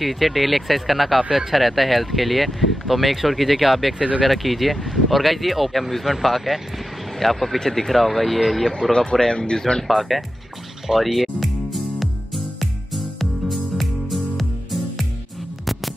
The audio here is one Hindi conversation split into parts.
कीजिए डेली एक्सरसाइज करना काफ़ी अच्छा रहता है हेल्थ के लिए। तो मेक श्योर कीजिए कि आप भी एक्सरसाइज वगैरह कीजिए। और गाइज़ ये अम्यूज़मेंट पार्क है। ये आपको पीछे दिख रहा होगा, ये ये पूरा का पूरा अम्यूज़मेंट पार्क है। और ये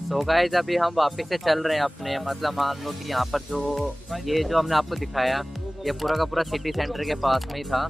तो गाइज़ अभी हम वापस से चल रहे हैं अपने मतलब मान लो कि यहाँ पर जो, ये जो हमने आपको दिखाया, ये पूरा का पूरा सिटी सेंटर के पास में ही था।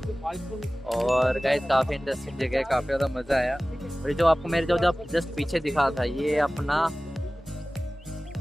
और गाइज़ काफ़ी इंटरेस्टिंग जगह काफ़ी ज़्यादा मज़ा आया। और जो आपको मेरे जो जब जस्ट पीछे दिखा था, ये अपना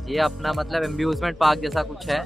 ये अपना मतलब एम्ब्यूजमेंट पार्क जैसा कुछ है।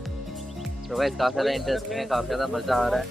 तो गाइज़ काफ़ी ज़्यादा इंटरेस्टिंग है काफ़ी ज़्यादा मज़ा आ रहा है।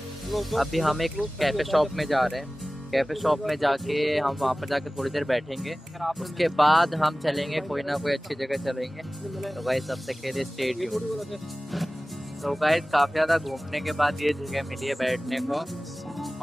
अभी हम एक कैफ़े शॉप में जा रहे हैं। कैफ़े शॉप में जाके हम वहाँ पर जाके थोड़ी देर बैठेंगे। उसके बाद हम चलेंगे, कोई ना कोई अच्छी जगह चलेंगे। तो भाई सबसे खेले स्टेट तो भाई काफ़ी ज़्यादा घूमने के बाद ये जगह मिली है बैठने को।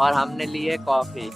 और हमने लिए कॉफ़ी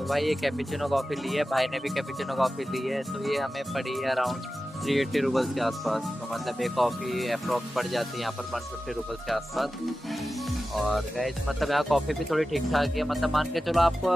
तो भाई ये कैपिचिनो कॉफ़ी ली है, भाई ने भी कैपिचिनो कॉफ़ी ली है तो ये हमें पड़ी है अराउंड थ्री एट्टी रूबल्स के आसपास। तो मतलब एक कॉफ़ी अप्रॉक्स पड़ जाती है यहाँ पर वन फिफ्टी रूबल्स के आसपास। और गैस मतलब यहाँ कॉफ़ी भी थोड़ी ठीक ठाक है मतलब मान के चलो आपको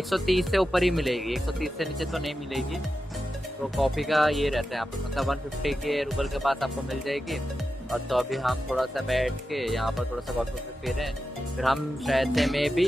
130 से ऊपर ही मिलेगी 130 से नीचे तो नहीं मिलेगी। तो कॉफ़ी का ये रहता है यहाँ पर मतलब 150 के रूबल के पास आपको मिल जाएगी। और तो अभी हम थोड़ा सा बैठ के यहाँ पर थोड़ा सा कॉफ़ी पी रहे हैं। फिर हम से में भी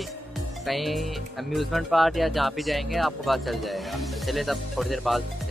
कहीं अम्यूज़मेंट पार्क या जहाँ भी जाएँगे आपको बात चल जाएगा। चलिए तब थोड़ी देर बाद हैं।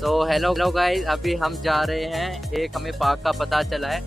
तो हेलो हेलो गाइस अभी हम जा रहे हैं। एक हमें पार्क का पता चला है।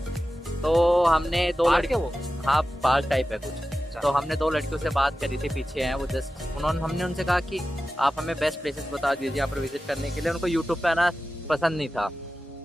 तो हमने दो लड़के वो? हाँ पार्क टाइप है कुछ। अच्छा। तो हमने दो लड़कियों से बात करी थी पीछे हैं वो जस्ट उन्होंने हमने उनसे कहा कि आप हमें बेस्ट प्लेसेस बता दीजिए यहाँ पर विज़िट करने के लिए। उनको यूट्यूब पे आना पसंद नहीं था।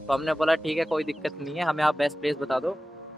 तो हमने बोला ठीक है कोई दिक्कत नहीं है हमें आप बेस्ट प्लेस बता दो।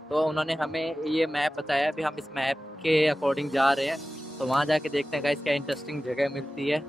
तो उन्होंने हमें ये मैप बताया। अभी हम इस मैप के अकॉर्डिंग जा रहे हैं। तो वहाँ जाके देखते हैं गाइस क्या इंटरेस्टिंग जगह मिलती है।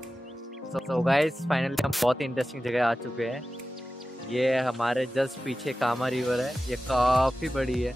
तो सो गाइस फाइनली हम बहुत ही इंटरेस्टिंग जगह आ चुके हैं। ये हमारे जस्ट पीछे कामा रिवर है। ये काफ़ी बड़ी है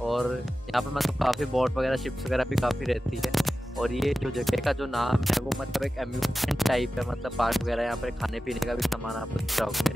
और यहाँ पर मतलब काफ़ी बोट वगैरह शिप्स वगैरह भी काफ़ी रहती है। और ये जो जगह का जो नाम है, वो मतलब एक अम्यूजमेंट टाइप है। मतलब पार्क वगैरह, यहाँ पर खाने पीने का भी सामान आपको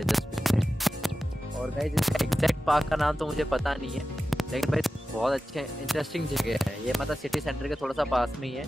जस्ट पीछे। और भाई जिसका एग्जैक्ट पार्क का नाम तो मुझे पता नहीं है, लेकिन भाई, बहुत अच्छे इंटरेस्टिंग जगह है। ये मतलब सिटी सेंटर के थोड़ा सा पास में ही है।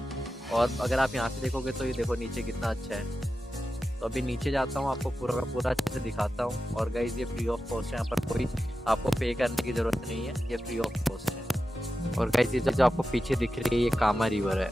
और अगर आप यहाँ से देखोगे तो ये देखो नीचे कितना अच्छा है। तो अभी नीचे जाता हूँ, आपको पूरा का पूरा अच्छे से दिखाता हूँ। और गाइज़ ये फ्री ऑफ़ कॉस्ट है, यहाँ पर कोई आपको पे करने की ज़रूरत नहीं है, ये फ्री ऑफ़ कॉस्ट है। और गाइज़ ये जो आपको पीछे दिख रही है, ये कामा रिवर है।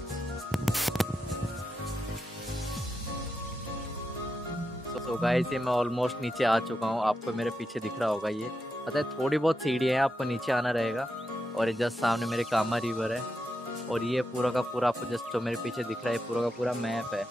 तो गाइस ये मैं ऑलमोस्ट नीचे आ चुका हूँ, आपको मेरे पीछे दिख रहा होगा ये। पता है, थोड़ी बहुत सीढ़ी है, आपको नीचे आना रहेगा। और जस्ट सामने मेरे कामा रिवर है। और ये पूरा का पूरा आपको जस्ट जो मेरे पीछे दिख रहा है पूरा का पूरा मैप है।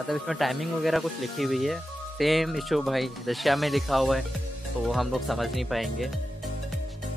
मतलब इसमें टाइमिंग वगैरह कुछ लिखी हुई है। सेम इशू भाई, रशिया में लिखा हुआ है तो वो हम लोग समझ नहीं पाएँगे।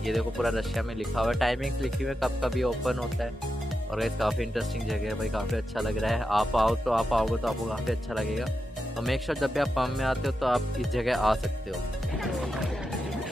ये देखो पूरा रशिया में लिखा हुआ है। टाइमिंग लिखी हुई है, कब कभी ओपन होता है। और गैस काफ़ी इंटरेस्टिंग जगह है भाई, काफ़ी अच्छा लग रहा है। आप आओ तो आप आओगे तो आपको काफ़ी अच्छा लगेगा। तो मेक श्योर जब भी आप पम्प में आते हो तो आप इस जगह आ सकते हो।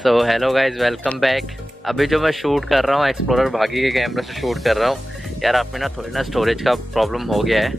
So hello guys welcome back अभी जो मैं शूट कर रहा हूँ एक्सप्लोरर भागी के कैमरे से शूट कर रहा हूँ। यार, आप में ना थोड़ी ना स्टोरेज का प्रॉब्लम हो गया है।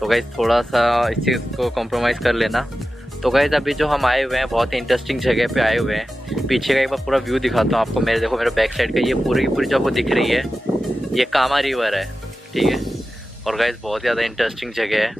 तो गाइज़ थोड़ा सा इस चीज़ को कॉम्प्रोमाइज़ कर लेना। तो गाइज़ अभी जो हम आए हुए हैं, बहुत ही इंटरेस्टिंग जगह पे आए हुए हैं। पीछे का एक बार पूरा व्यू दिखाता हूँ आपको। मेरे देखो, मेरे बैक साइड का ये पूरी की पूरी जो आपको दिख रही है। ये कामा रिवर है, ठीक है? और गाइज़ बहुत ज़्यादा इंटरेस्टिंग जगह है।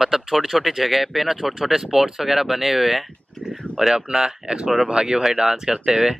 मतलब छोटी छोटी जगह पे ना छोटे छोटे स्पॉट्स वगैरह बने हुए हैं। और अपना एक्सप्लोरर भागी भाई डांस करते हुए।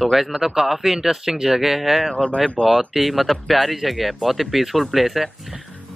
तो गाइज़ मतलब काफ़ी इंटरेस्टिंग जगह है और भाई बहुत ही मतलब प्यारी जगह है, बहुत ही पीसफुल प्लेस है।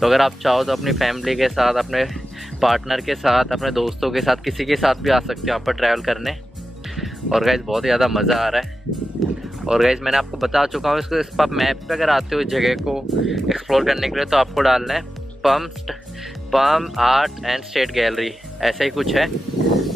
तो अगर आप चाहो तो अपनी फैमिली के साथ, अपने पार्टनर के साथ, अपने दोस्तों के साथ, किसी के साथ भी आ सकते हो यहाँ पर ट्रैवल करने। और गाइज़ बहुत ही ज़्यादा मज़ा आ रहा है। और गाइज़ मैंने आपको बता चुका हूँ इसको इस पर मैप पे अगर आते हो इस जगह को एक्सप्लोर करने के लिए तो आपको डालना है पम्प पम आर्ट एंड स्टेट गैलरी ऐसा ही कुछ है।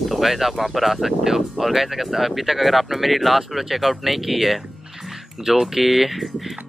तो गैज़ आप वहाँ पर आ सकते हो। और गैज़ अगर अभी तक अगर आपने मेरी लास्ट वीडियो चेकआउट नहीं की है, जो कि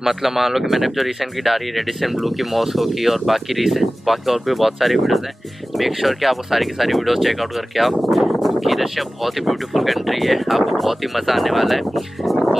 मतलब मान लो कि मैंने जो रिसेंट की डाली रेडिसन ब्लू की मॉस्को की और बाकी रिसेंट बाकी और भी बहुत सारी वीडियोज़ हैं मेक श्योर कि आप वो सारी की सारी वीडियोज़ चेकआउट करके आओ, क्योंकि रशिया बहुत ही ब्यूटीफुल कंट्री है, आपको बहुत ही मज़ा आने वाला है।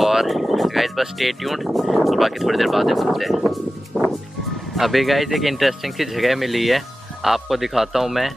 और गाइज़ बस स्टे ट्यून्ड और बाकी थोड़ी देर बाद मिलते हैं। अभी गाइज़ एक इंटरेस्टिंग सी जगह मिली है, आपको दिखाता हूँ मैं।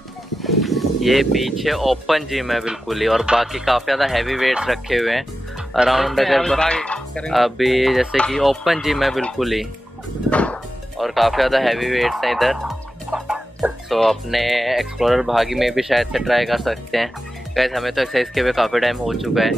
ये पीछे ओपन जिम है बिल्कुल ही और बाकी काफ़ी ज़्यादा हैवी वेट्स रखे हुए हैं। अराउंड अगर अभी जैसे कि ओपन जिम है बिल्कुल ही और काफ़ी ज़्यादा हैवी वेट्स हैं इधर। सो अपने एक्सप्लोरर भागी में भी शायद से ट्राई कर सकते हैं। गैस हमें तो एक्सरसाइज के हुए काफ़ी टाइम हो चुका है।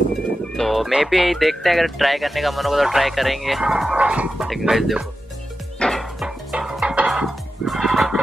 तो मे भी यही देखते हैं अगर ट्राई करने का मन होगा तो ट्राई करेंगे। लेकिन गैस देखो।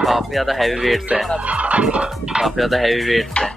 काफ़ी ज़्यादा हैवी वेट्स है। काफ़ी ज़्यादा हैवी वेट्स है।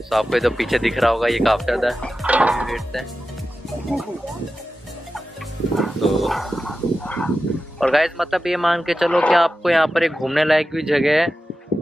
तो आपको तो पीछे दिख रहा होगा, ये काफ़ी ज़्यादा हैवी वेट्स है। तो और गाइस मतलब ये मान के चलो कि आपको यहाँ पर एक घूमने लायक भी जगह है,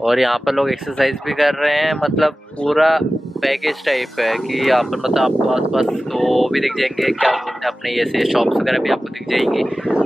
और यहाँ पर लोग एक्सरसाइज भी कर रहे हैं। मतलब पूरा पैकेज टाइप है कि यहाँ पर मतलब आपको आसपास तो भी दिख जाएँगे, क्या बोलते हैं अपने ये से शॉप्स वगैरह भी आपको दिख जाएँगी,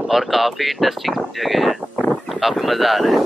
और काफ़ी इंटरेस्टिंग जगह है। काफ़ी मज़ा आ रहा है।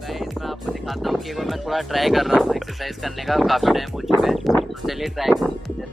मैं आपको दिखाता हूँ कि एक बार मैं थोड़ा ट्राई कर रहा हूँ एक्सरसाइज करने का, काफ़ी टाइम हो चुका है। तो चलिए ट्राई करते हैं।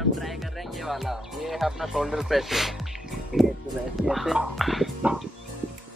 हम ट्राई कर रहे हैं ये वाला, ये है अपना शोल्डर प्रेशर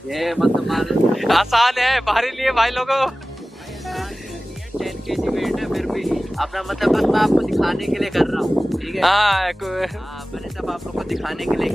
ये मतलब आसान है भारी लिए भाई लोगों। टेन के जी वेट है, फिर भी। अपना मतलब बस मैं आपको दिखाने के लिए कर रहा हूँ ठीक है? हाँ, हाँ मैंने सब आप लोग को दिखाने के लिए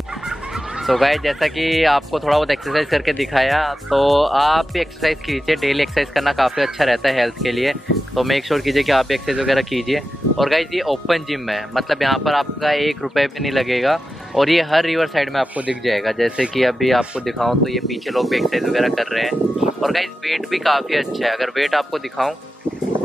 सो so गाय जैसा कि आपको थोड़ा बहुत एक्सरसाइज करके दिखाया तो आप भी एक्सरसाइज कीजिए डेली एक्सरसाइज करना काफ़ी अच्छा रहता है हेल्थ के लिए। तो मेक श्योर कीजिए कि आप भी एक्सरसाइज वगैरह कीजिए। और गाइज़ ये ओपन जिम है मतलब यहाँ पर आपका एक रुपये भी नहीं लगेगा और ये हर रिवर साइड में आपको दिख जाएगा। जैसे कि अभी आपको दिखाऊँ तो ये पीछे लोग भी एक्सरसाइज वगैरह कर रहे हैं। और गाइज़ वेट भी काफ़ी अच्छा है अगर वेट आपको दिखाऊँ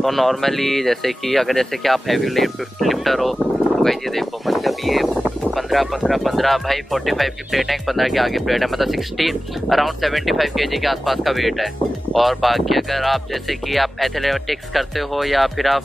तो नॉर्मली जैसे कि अगर जैसे कि आप हैवी लिफ्टर हो तो गाइज़ ये देखो मतलब ये पंद्रह पंद्रह पंद्रह, भाई फोर्टी फाइव की प्लेट है पंद्रह के आगे प्लेट है मतलब सिक्सटी अराउंड सेवेंटी फाइव के जी के आसपास का वेट है। और बाकी अगर आप जैसे कि आप एथलेटिक्स करते हो या फिर आप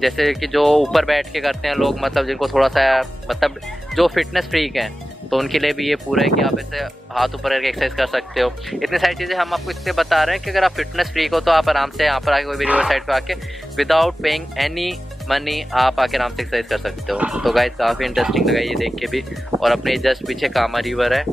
जैसे कि जो ऊपर बैठ के करते हैं लोग मतलब जिनको थोड़ा सा मतलब जो फिटनेस फ्रीक हैं तो उनके लिए भी ये पूरा है कि आप ऐसे हाथ ऊपर करके एक्सरसाइज कर सकते हो। इतनी सारी चीज़ें हम आपको इससे बता रहे हैं कि अगर आप फिटनेस फ्रीक हो तो आप आराम से यहाँ पर आके कोई भी रिवर साइड पर आके विदाउट पेइंग एनी मनी आप आके आराम से एक्सरसाइज कर सकते हो। तो गाइज़ काफ़ी इंटरेस्टिंग लगा ये देख के भी। और अपने जस्ट पीछे कामा रिवर है।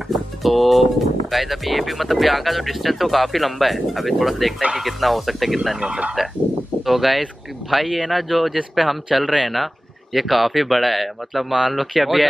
तो गाइज़ अभी ये भी मतलब यहाँ का जो डिस्टेंस है वो काफ़ी लंबा है। अभी थोड़ा सा देखते हैं कि कितना हो सकता है, कितना नहीं हो सकता है। तो गाइज़ भाई ये ना जो जिस पे हम चल रहे हैं ना ये काफ़ी बड़ा है। मतलब मान लो कि अभी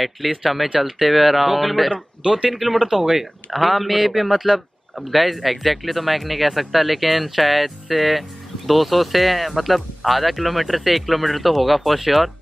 एटलीस्ट हमें चलते हुए अराउंड दो तीन किलोमीटर तो हो गई हाँ। मे भी मतलब गाइज़ एग्जैक्टली तो मैं नहीं कह सकता लेकिन शायद से 200 से मतलब आधा किलोमीटर से एक किलोमीटर तो होगा फॉर श्योर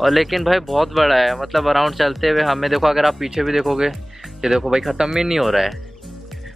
और लेकिन भाई बहुत बड़ा है। मतलब अराउंड चलते हुए हमें देखो अगर आप पीछे भी देखोगे ये देखो भाई खत्म भी नहीं हो रहा है।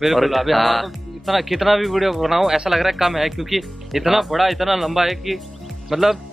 बिल्कुल अभी हाँ, इतना कितना भी वीडियो बनाओ ऐसा लग रहा है कम है क्योंकि इतना हाँ, बड़ा इतना लंबा है कि मतलब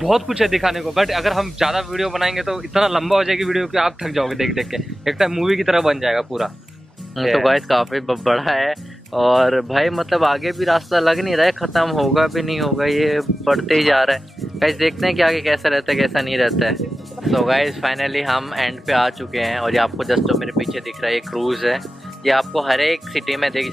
बहुत कुछ है दिखाने को बट अगर हम ज़्यादा वीडियो बनाएँगे तो इतना लंबा हो जाएगी वीडियो कि आप थक जाओगे देख देख के। एक टाइम मूवी की तरह बन जाएगा पूरा। तो गाइस काफ़ी बड़ा है। और भाई मतलब आगे भी रास्ता लग नहीं रहा है खत्म होगा भी नहीं होगा ये बढ़ते ही जा रहा है। गाइस देखते हैं कि आगे कैसा रहता है कैसा नहीं रहता है। तो गाइस फाइनली हम एंड पे आ चुके हैं और ये आपको जस्ट जो मेरे पीछे दिख रहा है ये क्रूज है। ये आपको हर एक सिटी में दिख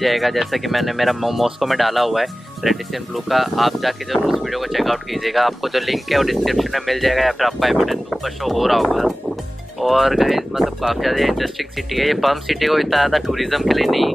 जाएगा जैसा कि मैंने मेरा मॉस्को में डाला हुआ है। रेडिसन ब्लू का, आप जाके ज़रूर उस वीडियो को चेकआउट कीजिएगा। आपको जो लिंक है वो डिस्क्रिप्शन में मिल जाएगा या फिर आपका आई बटन ऊपर शो हो रहा होगा। और गाइस मतलब काफ़ी ज़्यादा इंटरेस्टिंग सिटी है। ये पम्प सिटी को इतना ज़्यादा टूरिज़्म के लिए नहीं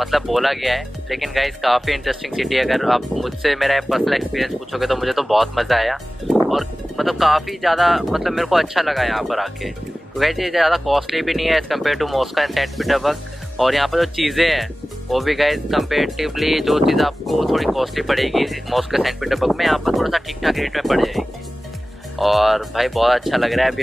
मतलब बोला गया है। लेकिन गाइस काफ़ी इंटरेस्टिंग सिटी है। अगर आप मुझसे मेरा पर्सनल एक्सपीरियंस पूछोगे तो मुझे तो बहुत मज़ा आया। और मतलब काफ़ी ज़्यादा मतलब मेरे को अच्छा लगा यहाँ पर आके। तो गाइस ये ज़्यादा कॉस्टली भी नहीं है as compare to Moscow and saint Petersburg और यहाँ पर जो चीज़ें हैं वो भी गाइज़ कंपेरेटिवली जो चीज़ आपको थोड़ी कॉस्टली पड़ेगी मॉस्को सेंट पीटरबर्ग में यहाँ पर थोड़ा सा ठीक ठाक रेट में पड़ जाएगी। और भाई, बहुत अच्छा लग रहा है, अभी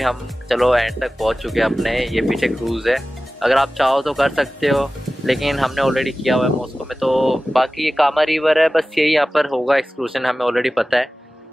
हम, चलो एंड तक पहुँच चुके हैं अपने, ये पीछे क्रूज़ है। अगर आप चाहो तो कर सकते हो, लेकिन हमने ऑलरेडी किया हुआ है मॉस्को में तो बाकी ये कामा रिवर है, बस यही यहाँ पर होगा एक्सक्लूजन हमें ऑलरेडी पता है।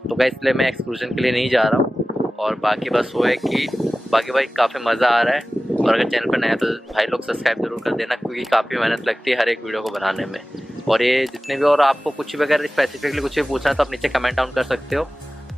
तो क्या इसलिए मैं एक्सक्लूजन के लिए नहीं जा रहा हूँ। और बाकी बस वो है कि, बाकी भाई, काफ़ी मज़ा आ रहा है। और अगर चैनल पर नया तो भाई लोग सब्सक्राइब ज़रूर कर देना क्योंकि काफ़ी मेहनत लगती है हर एक वीडियो को बनाने में। और ये जितने भी और आपको कुछ भी अगर स्पेसिफिकली कुछ भी पूछना है तो आप नीचे कमेंट डाउन कर सकते हो।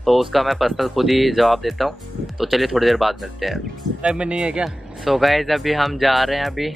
तो उसका मैं पर्सनल खुद ही जवाब देता हूँ। तो चलिए थोड़ी देर बाद मिलते हैं। टाइम में नहीं है क्या? सो so गाइज़ अभी हम जा रहे हैं अभी।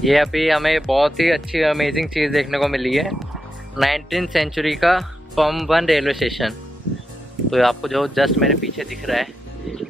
ये अभी हमें बहुत ही अच्छी अमेजिंग चीज़ देखने को मिली है। नाइनटीन सेंचुरी का पम वन रेलवे स्टेशन तो आपको जो जस्ट मेरे पीछे दिख रहा है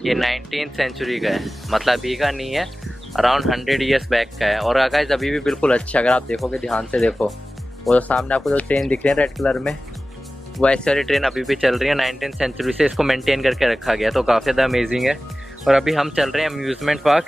ये नाइनटीन सेंचुरी का है। मतलब अभी का नहीं है। अराउंड हंड्रेड ईयर्स बैक का है। और गाइज़ अभी भी बिल्कुल अच्छा अगर आप देखोगे, ध्यान से देखो। वो जो सामने आपको जो ट्रेन दिख रही है रेड कलर में वो ऐसी वाली ट्रेन अभी भी चल रही है। नाइनटीन सेंचुरी से इसको मेंटेन करके रखा गया तो काफ़ी ज़्यादा अमेजिंग है। और अभी हम चल रहे हैं अम्यूज़मेंट पार्क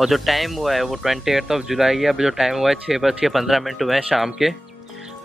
और जो टाइम हुआ है, वो ट्वेंटी एट ऑफ़ जुलाई है। अभी जो टाइम हुआ है छः बज के पंद्रह मिनट हुए हैं शाम के।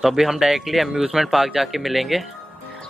तो अभी हम डायरेक्टली अम्यूज़मेंट पार्क जाके मिलेंगे।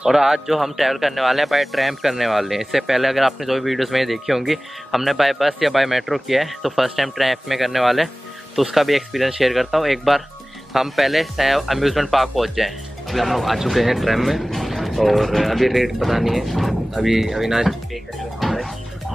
और आज जो हम ट्रैवल करने वाले हैं बाय ट्रैम्प करने वाले हैं। इससे पहले अगर आपने जो भी वीडियोस में देखी होंगी, हमने बाय बस या बाय मेट्रो किया है तो फ़र्स्ट टाइम ट्रैम्प में करने वाले हैं। तो उसका भी एक्सपीरियंस शेयर करता हूँ। एक बार हम पहले अम्यूज़मेंट पार्क पहुँच जाएँ। अभी हम लोग आ चुके हैं ट्रैम में, और अभी रेट पता नहीं है। अभी अविनाश पे करेंगे हमारे।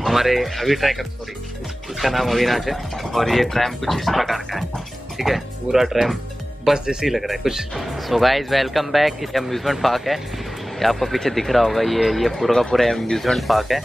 हमारे अभी ट्राई कर सॉरी उसका नाम अविनाश है, और ये ट्रैम कुछ इस प्रकार का है। ठीक है? पूरा ट्रैम बस जैसे ही लग रहा है, कुछ। सो गाइज़ वेलकम बैक इस अम्यूज़मेंट पार्क है। ये आपको पीछे दिख रहा होगा, ये ये पूरा का पूरा अम्यूज़मेंट पार्क है।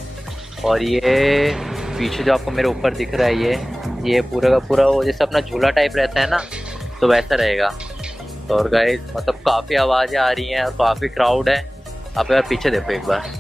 और ये पीछे जो आपको मेरे ऊपर दिख रहा है, ये ये पूरा का पूरा वो जैसे अपना झूला टाइप रहता है ना तो वैसा रहेगा। तो और गाइज़ मतलब काफ़ी आवाज़ें आ रही हैं और काफ़ी क्राउड है। आप यार पीछे देखो एक बार।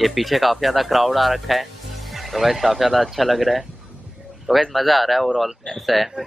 ये पीछे काफ़ी ज़्यादा क्राउड आ रखा है। तो गाइज़ काफ़ी ज़्यादा अच्छा लग रहा है। तो गैस मज़ा आ रहा है ओवरऑल ऐसा है।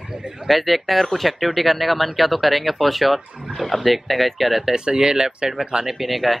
गैस देखते हैं, अगर कुछ एक्टिविटी करने का मन किया तो करेंगे फॉर श्योर अब देखते हैं गैस क्या रहता है। इससे ये लेफ़्ट साइड में खाने पीने का है।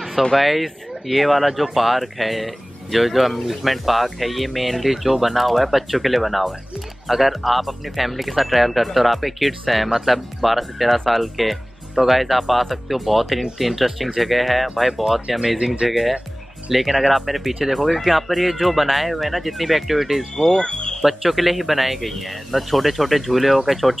सो so गाइस ये वाला जो पार्क है, जो जो अम्यूज़मेंट पार्क है, ये मेनली जो बना हुआ है, बच्चों के लिए बना हुआ है। अगर आप अपनी फैमिली के साथ ट्रैवल करते हो और आपके किड्स हैं मतलब 12 से 13 साल के तो गाइज़ आप आ सकते हो। बहुत ही इंटरेस्टिंग जगह है। भाई, बहुत ही अमेजिंग जगह है। लेकिन अगर आप मेरे पीछे देखोगे, क्योंकि यहाँ पर ये जो बनाए हुए हैं ना, जितनी भी एक्टिविटीज़ वो बच्चों के लिए ही बनाई गई हैं। मतलब छोटे छोटे झूले हो गए छोटे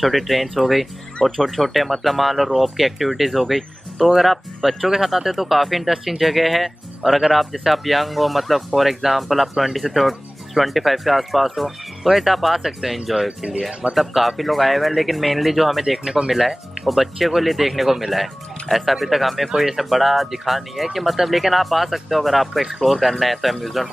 छोटे ट्रेन्स हो गई, और छोटे छोटे मतलब मान लो रोप की एक्टिविटीज़ हो गई। तो अगर आप बच्चों के साथ आते हो तो काफ़ी इंटरेस्टिंग जगह है। और अगर आप, जैसे आप यंग हो मतलब फॉर एग्जांपल आप ट्वेंटी से ट्वेंटी फाइव के आसपास हो तो ऐसे आप आ सकते हैं इन्जॉय के लिए। मतलब काफ़ी लोग आए हुए हैं, लेकिन मेनली जो हमें देखने को मिला है, वो बच्चे को लिए देखने को मिला है। ऐसा अभी तक हमें कोई ऐसा बड़ा दिखा नहीं है कि मतलब लेकिन आप आ सकते हो अगर आपको एक्सप्लोर करना है तो अम्यूज़मेंट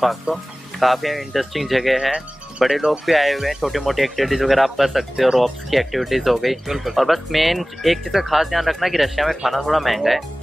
पार्क तो काफ़ी इंटरेस्टिंग जगह है। बड़े लोग भी आए हुए हैं छोटी मोटी एक्टिविटीज़ वगैरह आप कर सकते हो रॉप्स की एक्टिविटीज़ हो गई। और बस मेन एक चीज़ का खास ध्यान रखना कि रशिया में खाना थोड़ा महँगा है।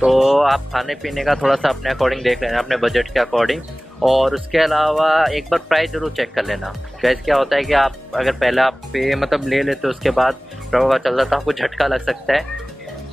तो आप खाने पीने का थोड़ा सा अपने अकॉर्डिंग देख लेना अपने बजट के अकॉर्डिंग और उसके अलावा एक बार प्राइस ज़रूर चेक कर लेना। कैसे क्या होता है कि आप अगर पहले आप पे मतलब ले लेते हो उसके बाद प्रभाव चल रहा था आपको झटका लग सकता है।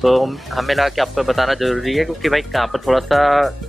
तो हमें लगा कि आपको बताना ज़रूरी है, क्योंकि भाई कहाँ पर थोड़ा सा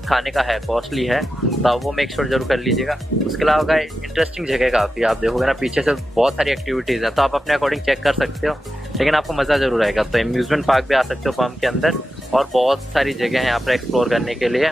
खाने का है कॉस्टली है तो आप वो मेक श्योर ज़रूर कर लीजिएगा। उसके अलावा का इंटरेस्टिंग जगह काफ़ी, आप देखोगे ना, पीछे से बहुत सारी एक्टिविटीज़ हैं तो आप अपने अकॉर्डिंग चेक कर सकते हो, लेकिन आपको मज़ा ज़रूर आएगा। तो एम्यूज़मेंट पार्क भी आ सकते हो पम्प के अंदर, और बहुत सारी जगह हैं यहाँ पर एक्सप्लोर करने के लिए।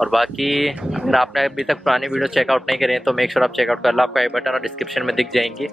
और बाकी, अगर आपने अभी तक पुरानी वीडियो चेकआउट नहीं करें तो मेक श्योर आप चेकआउट कर लो, आपका आई बटन और डिस्क्रिप्शन में दिख जाएँगी।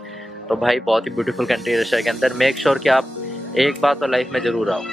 तो भाई, बहुत ही ब्यूटीफुल कंट्री है रशिया के अंदर। मेक श्योर कि आप एक बार तो लाइफ में ज़रूर आओ।